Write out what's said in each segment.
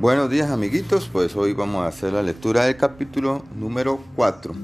Buenos días amiguitos, pues hoy vamos a hacer la lectura del capítulo número 4,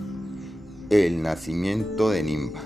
El nacimiento de Nimba.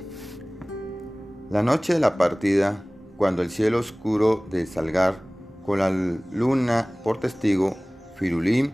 La noche de la partida, cuando el cielo oscuro de Salgar, con la luna por testigo, Firulim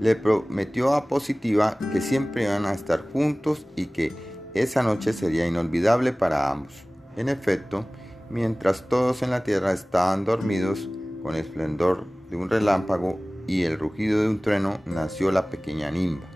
le prometió a Positiva que siempre iban a estar juntos y que esa noche sería inolvidable para ambos. En efecto, mientras todos en la tierra estaban dormidos, con el esplendor de un relámpago y el rugido de un trueno nació la pequeña Nimba,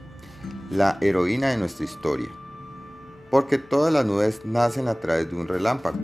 la heroína de nuestra historia. Porque todas las nubes nacen a través de un relámpago,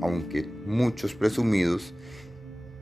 aunque muchos presumidos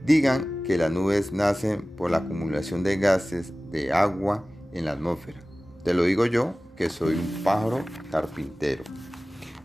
digan que las nubes nacen por la acumulación de gases de agua en la atmósfera. Te lo digo yo, que soy un pájaro carpintero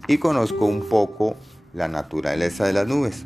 y conozco un poco la naturaleza de las nubes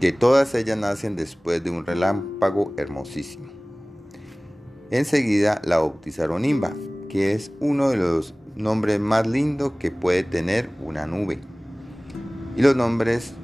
que todas ellas nacen después de un relámpago hermosísimo. Enseguida la bautizaron Nimba, que es uno de los nombres más lindos que puede tener una nube. Y los nombres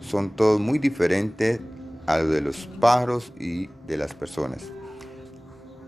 son todos muy diferentes a los de los pájaros y de las personas.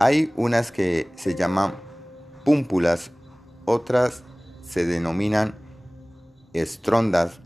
Hay unas que se llaman púmpulas, otras se denominan estrondas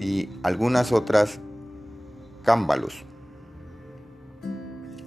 y algunas otras cámbalos.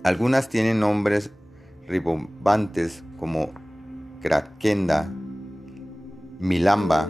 Algunas tienen nombres ribombantes como Krakenda, Milamba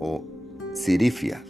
o Sirifia.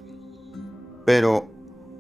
Pero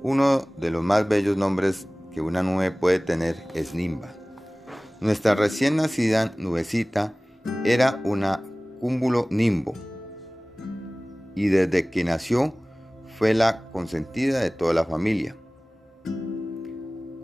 uno de los más bellos nombres que una nube puede tener es Nimba. Nuestra recién nacida nubecita era una cúmulo nimbo y desde que nació fue la consentida de toda la familia.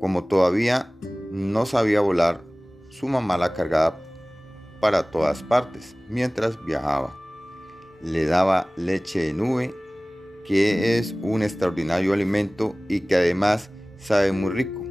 Como todavía no sabía volar, su mamá la cargaba para todas partes mientras viajaba. Le daba leche de nube, que es un extraordinario alimento y que además sabe muy rico.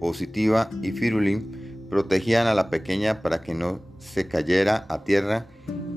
Positiva y Firulín protegían a la pequeña para que no se cayera a tierra,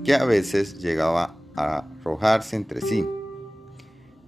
que a veces llegaba a arrojarse entre sí,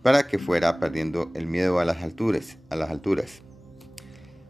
para que fuera perdiendo el miedo a las alturas. A las alturas.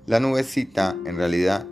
La nubecita en realidad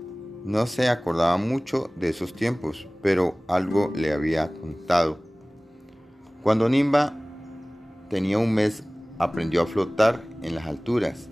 no se acordaba mucho de esos tiempos, pero algo le había contado. Cuando Nimba tenía un mes, aprendió a flotar en las alturas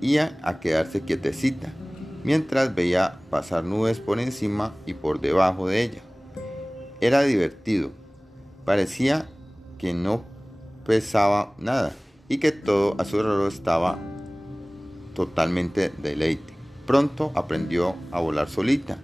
y a, quedarse quietecita, mientras veía pasar nubes por encima y por debajo de ella. Era divertido. Parecía que no pesaba nada y que todo a su alrededor estaba totalmente deleite. Pronto aprendió a volar solita,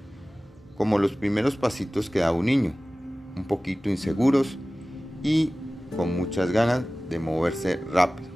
como los primeros pasitos que da un niño, un poquito inseguros y con muchas ganas de moverse rápido.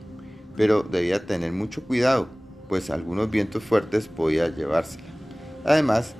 Pero debía tener mucho cuidado, pues algunos vientos fuertes podía llevársela. Además,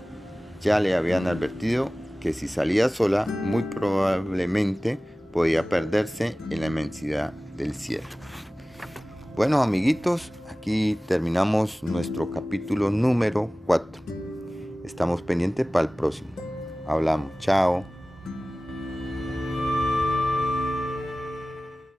ya le habían advertido que si salía sola, muy probablemente podía perderse en la inmensidad del cielo. Bueno, amiguitos, aquí terminamos nuestro capítulo número 4. Estamos pendientes para el próximo. Hablamos. Chao.